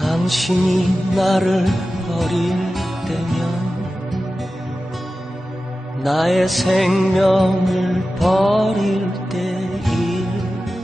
당신이 나를 버릴 때면 나의 생명을 버릴 때일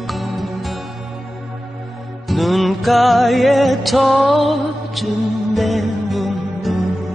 거야 눈가에 젖은 내 눈물을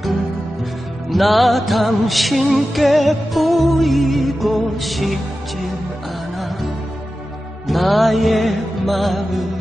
나 당신께 보이고 싶진 않아. 나의 마음에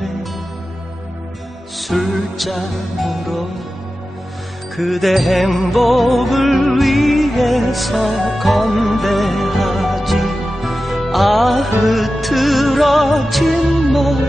술잔으로 그대 행복을 위해서 건배하지 아 흐트러진 머리카락까지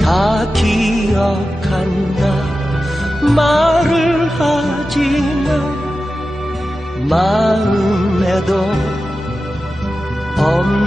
다 기억한다. 말을 하지만 마음에도 없는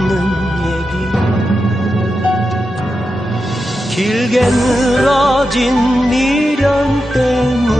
길게 늘어진 미련 때문이라고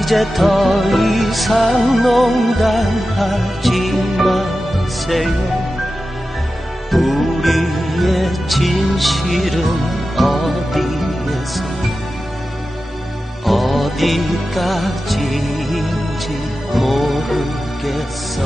이제 더 이상 농담하지 마세요. 우리의 진실은 어디에서 어디까지인지 모르겠어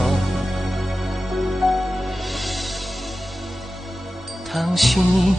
당신이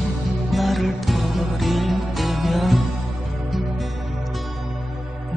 나를 버릴 때면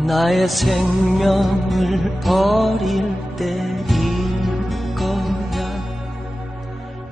나의 생명을 버릴 때일 거야.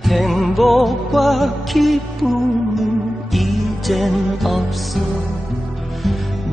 행복과 기쁨은 이젠 없어.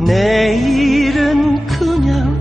내일은 그냥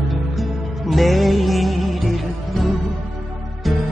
내일일 뿐.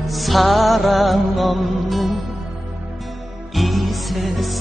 사랑 없는 이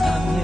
세상에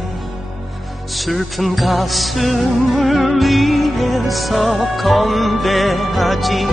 슬픈 가슴을 위해서 건배하지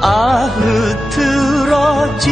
아 흐트러진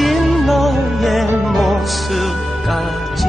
너의 모습까지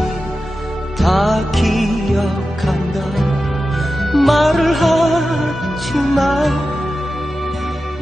다 기억한다. 말을 하지만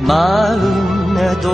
마음에도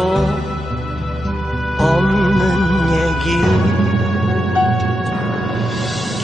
없는 얘기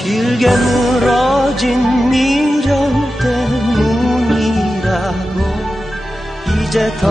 길게 늘어진 미련 때문이라고 이제 더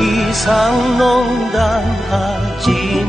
이상 농담하지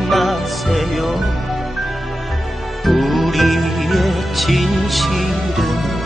마세요. 우리의 진실은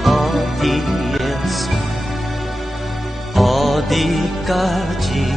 어디에서 어디까지인지 모르